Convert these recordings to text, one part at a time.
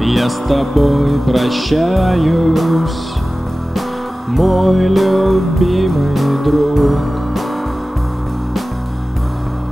Я с тобой прощаюсь, мой любимый друг.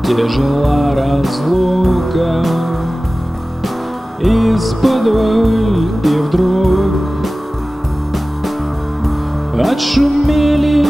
Тяжела разлука, из-под и вдруг Отшумели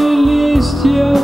листья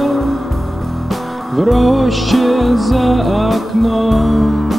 в роще за окном.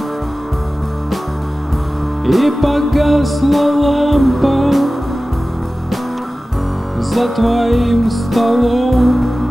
И погасла лампа за твоим столом.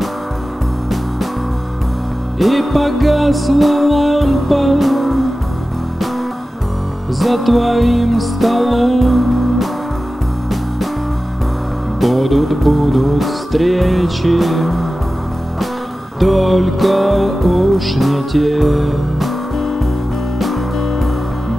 И погасла лампа за твоим столом Будут, будут встречи, только уж не те.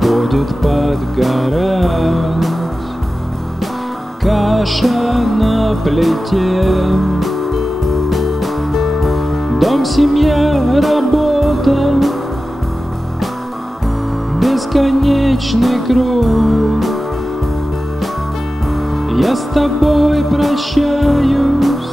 Будет подгорать каша на плите. Дом, семья, работа бесконечный круг Я с тобой прощаюсь,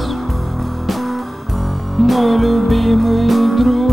мой любимый друг.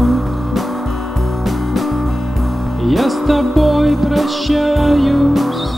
Я с тобой прощаюсь,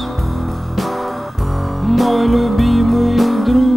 мой любимый друг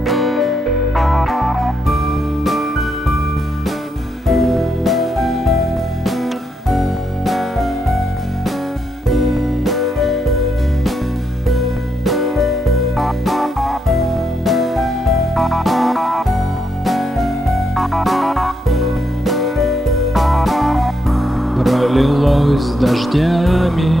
Пролилось дождями.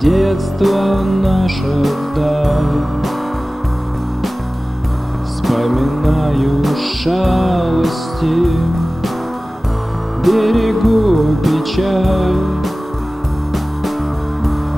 Детство наше вдаль. Вспоминаю шалости. Берегу печаль.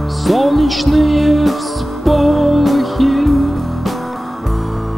Солнечные всполохи.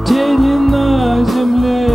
Тени на земле.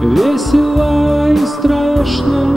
Весело страшно.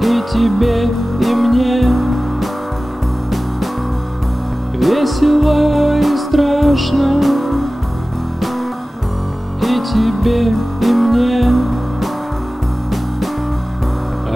И тебе, и мне. Весело и страшно. И тебе, и мне.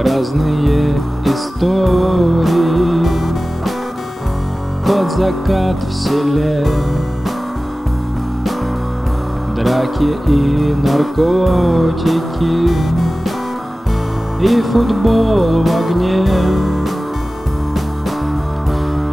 Разные истории. Под закат в селе Драки и наркотики И футбол в огне.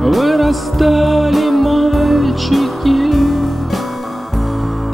Вырастали мальчики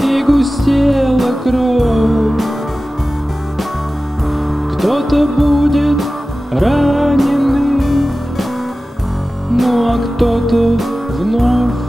И густела кровь. Кто-то будет раненый Ну а кто-то вновь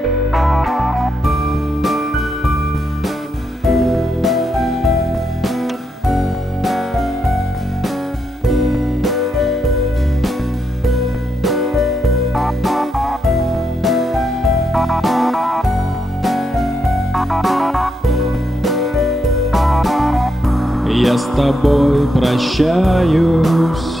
Я с тобой прощаюсь,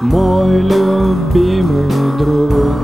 мой любимый друг.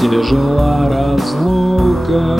Тяжела разлука,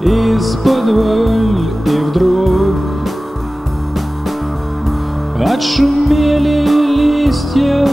из-под и вдруг Отшумели листья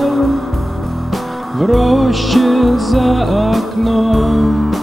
в роще за окном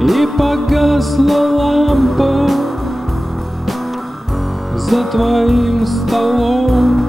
И погасла лампа за твоим столом.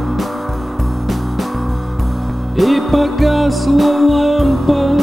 И погасла лампа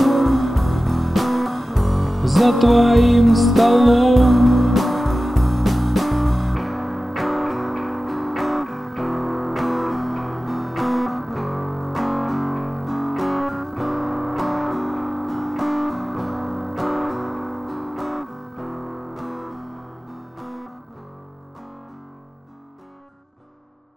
за твоим столом